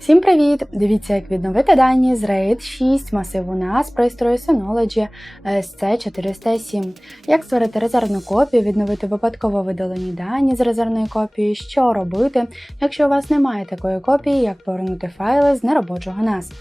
Всім привіт! Дивіться, як відновити дані з RAID 6 масиву NAS пристрою Synology SC407. Як створити резервну копію, відновити випадково видалені дані з резервної копії, що робити, якщо у вас немає такої копії, як повернути файли з неробочого NAS.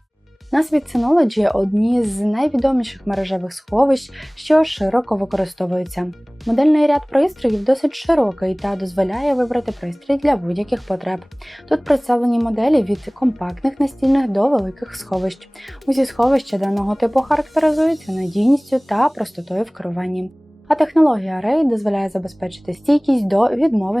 Від Synology – одні з найвідоміших мережевих сховищ, що широко використовуються. Модельний ряд пристроїв досить широкий та дозволяє вибрати пристрій для будь-яких потреб. Тут представлені моделі від компактних настільних до великих сховищ. Усі сховища даного типу характеризуються надійністю та простотою в керуванні а технологія RAID дозволяє забезпечити стійкість до відмови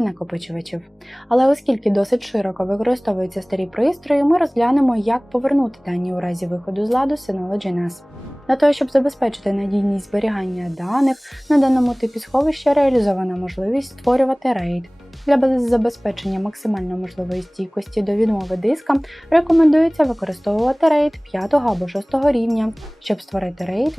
накопичувачів. Але оскільки досить широко використовуються старі пристрої, ми розглянемо, як повернути дані у разі виходу з ладу Synology NAS. Для того, щоб забезпечити надійність зберігання даних, на даному типі сховища реалізована можливість створювати RAID. Для забезпечення максимально можливої стійкості до відмови диска рекомендується використовувати RAID 5 або 6 рівня. Щоб створити RAID,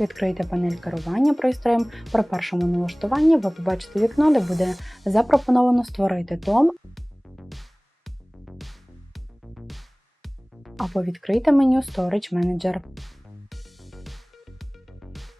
відкрийте панель керування пристроєм. При першому налаштуванні ви побачите вікно, де буде запропоновано створити том або відкрийте меню Storage Manager.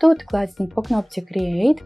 Тут класніть по кнопці Create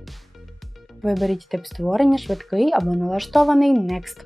Виберіть тип створення, швидкий або налаштований Next.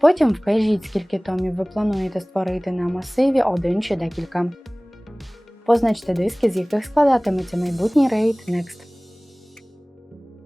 Потім вкажіть, скільки томів ви плануєте створити на масиві один чи декілька. Позначте диски, з яких складатиметься майбутній RAID Next.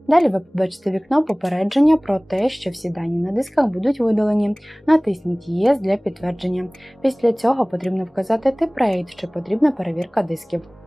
Далі ви побачите вікно попередження про те, що всі дані на дисках будуть видалені. Натисніть Yes для підтвердження. Після цього потрібно вказати тип RAID, чи потрібна перевірка дисків.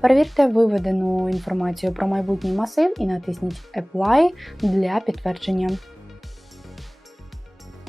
Перевірте виведену інформацію про майбутній масив і натисніть Apply для підтвердження.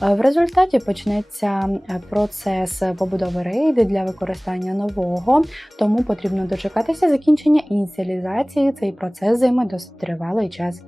Е, в результаті почнеться е, процес побудови рейди для використання нового, тому потрібно дочекатися закінчення ініціалізації. Цей процес займе досить тривалий час.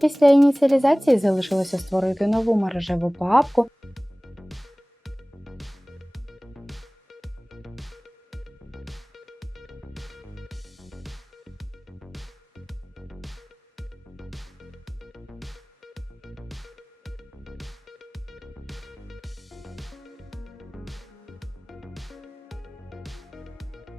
Після ініціалізації залишилося створити нову мережеву папку.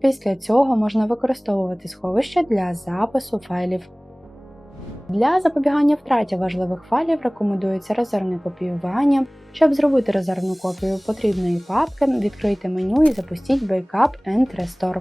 Після цього можна використовувати сховище для запису файлів. Для запобігання втраті важливих файлів рекомендується резервне копіювання. Щоб зробити резервну копію потрібної папки, відкрийте меню і запустіть Backup and Restore.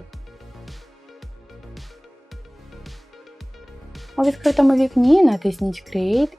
У відкритому вікні натисніть Create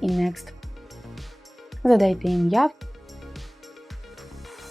і Next. Задайте ім'я.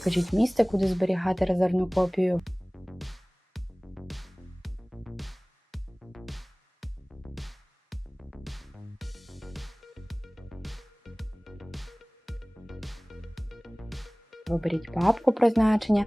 Вкажіть місце, куди зберігати резервну копію. Виберіть папку призначення.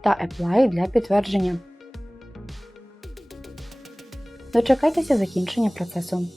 Та Apply для підтвердження. Дочекайтеся закінчення процесу.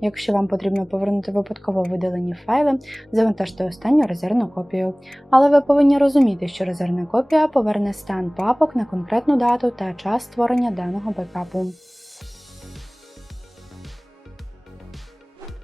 Якщо вам потрібно повернути випадково видалені файли, завантажте останню резервну копію. Але ви повинні розуміти, що резервна копія поверне стан папок на конкретну дату та час створення даного бекапу.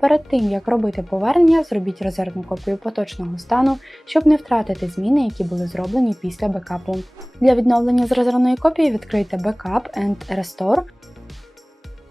Перед тим, як робити повернення, зробіть резервну копію поточного стану, щоб не втратити зміни, які були зроблені після бекапу. Для відновлення з резервної копії відкрийте Backup and Restore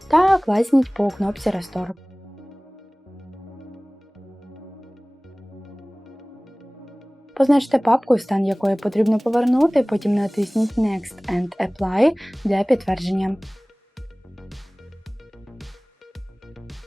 та класніть по кнопці Restore. Позначте папку, стан якої потрібно повернути, потім натисніть Next and Apply для підтвердження.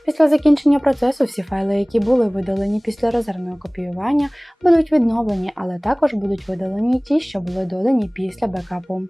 Після закінчення процесу всі файли, які були видалені після резервного копіювання, будуть відновлені, але також будуть видалені ті, що були додані після бекапу.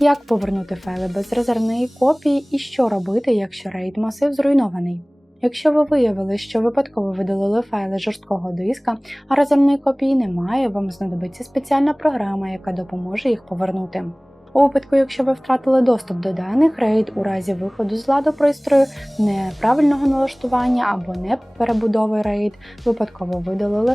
Як повернути файли без резервної копії і що робити, якщо RAID масив зруйнований. Якщо ви виявили, що випадково видалили файли жорсткого диска, а резервної копії немає, вам знадобиться спеціальна програма, яка допоможе їх повернути. У випадку, якщо ви втратили доступ до даних, RAID у разі виходу з ладу пристрою, неправильного налаштування або не перебудови RAID, випадково видалили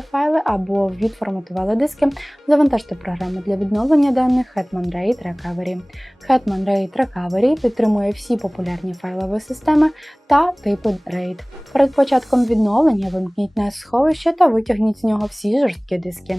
файли або відформатували диски, завантажте програму для відновлення даних Hetman RAID Recovery. Hetman RAID Recovery підтримує всі популярні файлові системи та типи RAID. Перед початком відновлення вимкніть NAS сховище та витягніть з нього всі жорсткі диски.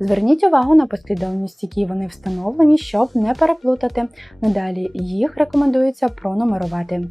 Зверніть увагу на послідовність, які вони встановлені, щоб не переплутати. Надалі їх рекомендується пронумерувати.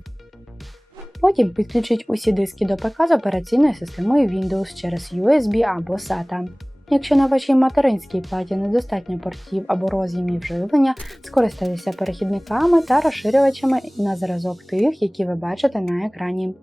Потім підключіть усі диски до ПК з операційною системою Windows через USB або SATA. Якщо на вашій материнській платі недостатньо портів або роз'ємів живлення, скористайтеся перехідниками та розширювачами на зразок тих, які ви бачите на екрані.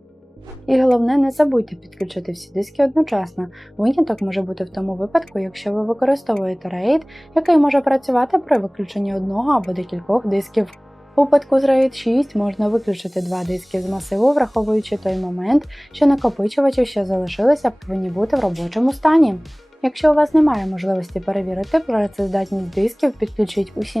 І головне, не забудьте підключити всі диски одночасно. Виняток може бути в тому випадку, якщо ви використовуєте RAID, який може працювати при виключенні одного або декількох дисків. У випадку з RAID 6 можна виключити два диски з масиву, враховуючи той момент, що накопичувачі, що залишилися, повинні бути в робочому стані. Якщо у вас немає можливості перевірити працездатність дисків, підключіть усі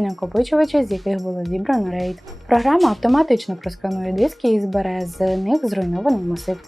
накопичувачі, з яких було зібрано рейд. Програма автоматично просканує диски і збере з них зруйнований масив.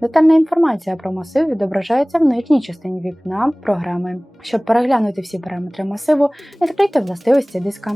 Детальна інформація про масив відображається в нижній частині вікна програми. Щоб переглянути всі параметри масиву, відкрийте властивості диска.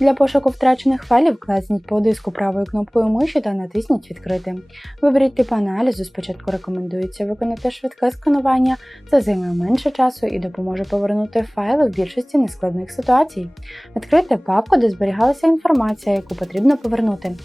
Для пошуку втрачених файлів класніть по диску правою кнопкою миші та натисніть Відкрити. Виберіть тип аналізу. Спочатку рекомендується виконати швидке сканування, це займе менше часу і допоможе повернути файли в більшості нескладних ситуацій. Відкрийте папку, де зберігалася інформація, яку потрібно повернути.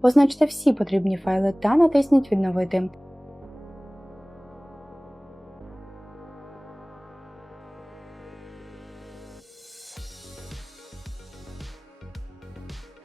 Позначте всі потрібні файли та натисніть Відновити.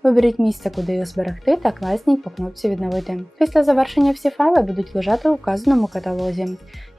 Виберіть місце, куди їх зберегти, та класніть по кнопці Відновити. Після завершення всі файли будуть лежати у вказаному каталозі.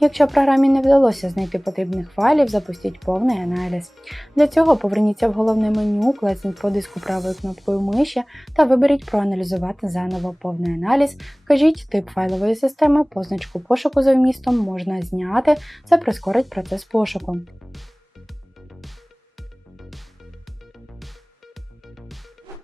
Якщо програмі не вдалося знайти потрібних файлів, запустіть повний аналіз. Для цього поверніться в головне меню, класніть по диску правою кнопкою миші та виберіть Проаналізувати заново повний аналіз, вкажіть тип файлової системи, позначку пошуку за вмістом можна зняти, це прискорить процес пошуку.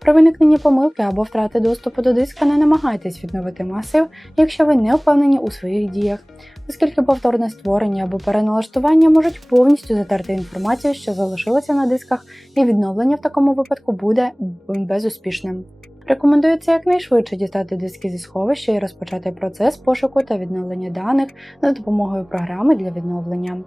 При виникненні помилки або втрати доступу до диска не намагайтесь відновити масив, якщо ви не впевнені у своїх діях, оскільки повторне створення або переналаштування можуть повністю затерти інформацію, що залишилася на дисках, і відновлення в такому випадку буде безуспішним. Рекомендується якнайшвидше дістати диски зі сховища і розпочати процес пошуку та відновлення даних за допомогою програми для відновлення.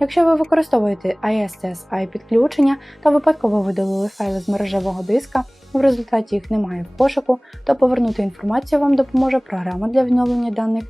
Якщо ви використовуєте ISSI підключення та випадково видалили файли з мережевого диска, в результаті їх немає в пошуку, то повернути інформацію вам допоможе програма для відновлення даних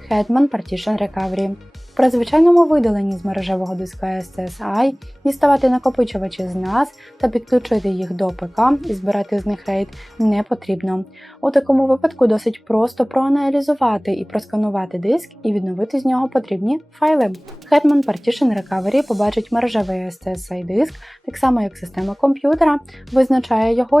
Hetman Partition Recovery. При звичайному видаленні з мережевого диска SSI діставати накопичувачі з NAS та підключити їх до ПК і збирати з них RAID не потрібно. У такому випадку досить просто проаналізувати і просканувати диск і відновити з нього потрібні файли. Hetman Partition Recovery побачить мережевий SSI диск, так само як система комп'ютера, визначає його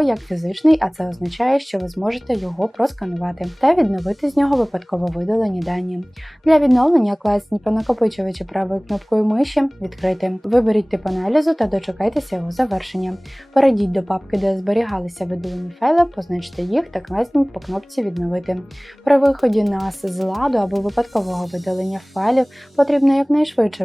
як фізичний, а це означає, що ви зможете його просканувати та відновити з нього випадково видалені дані. Для відновлення класні по накопичувачі правою кнопкою миші відкрити. Виберіть тип аналізу та дочекайтеся його завершення. Перейдіть до папки, де зберігалися видалені файли, позначте їх та класніть по кнопці Відновити. При виході NAS з ладу або випадкового видалення файлів потрібно якнайшвидше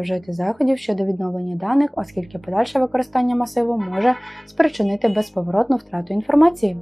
вжити заходів щодо відновлення даних, оскільки подальше використання масиву може спричинити безповоротну втрату інформації.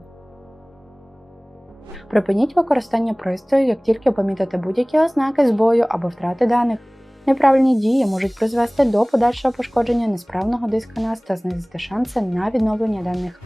Припиніть використання пристрою, як тільки помітите будь-які ознаки збою або втрати даних. Неправильні дії можуть призвести до подальшого пошкодження несправного диска NAS та знизити шанси на відновлення даних.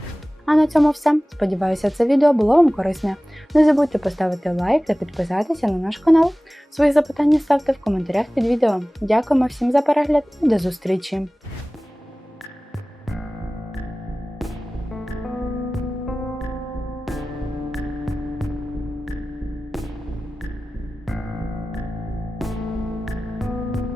А на цьому все. Сподіваюся, це відео було вам корисне. Не забудьте поставити лайк та підписатися на наш канал. Свої запитання ставте в коментарях під відео. Дякуємо всім за перегляд і до зустрічі!